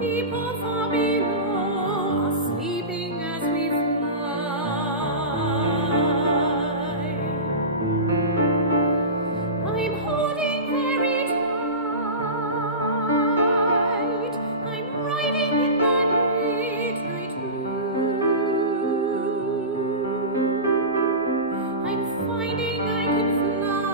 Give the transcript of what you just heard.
people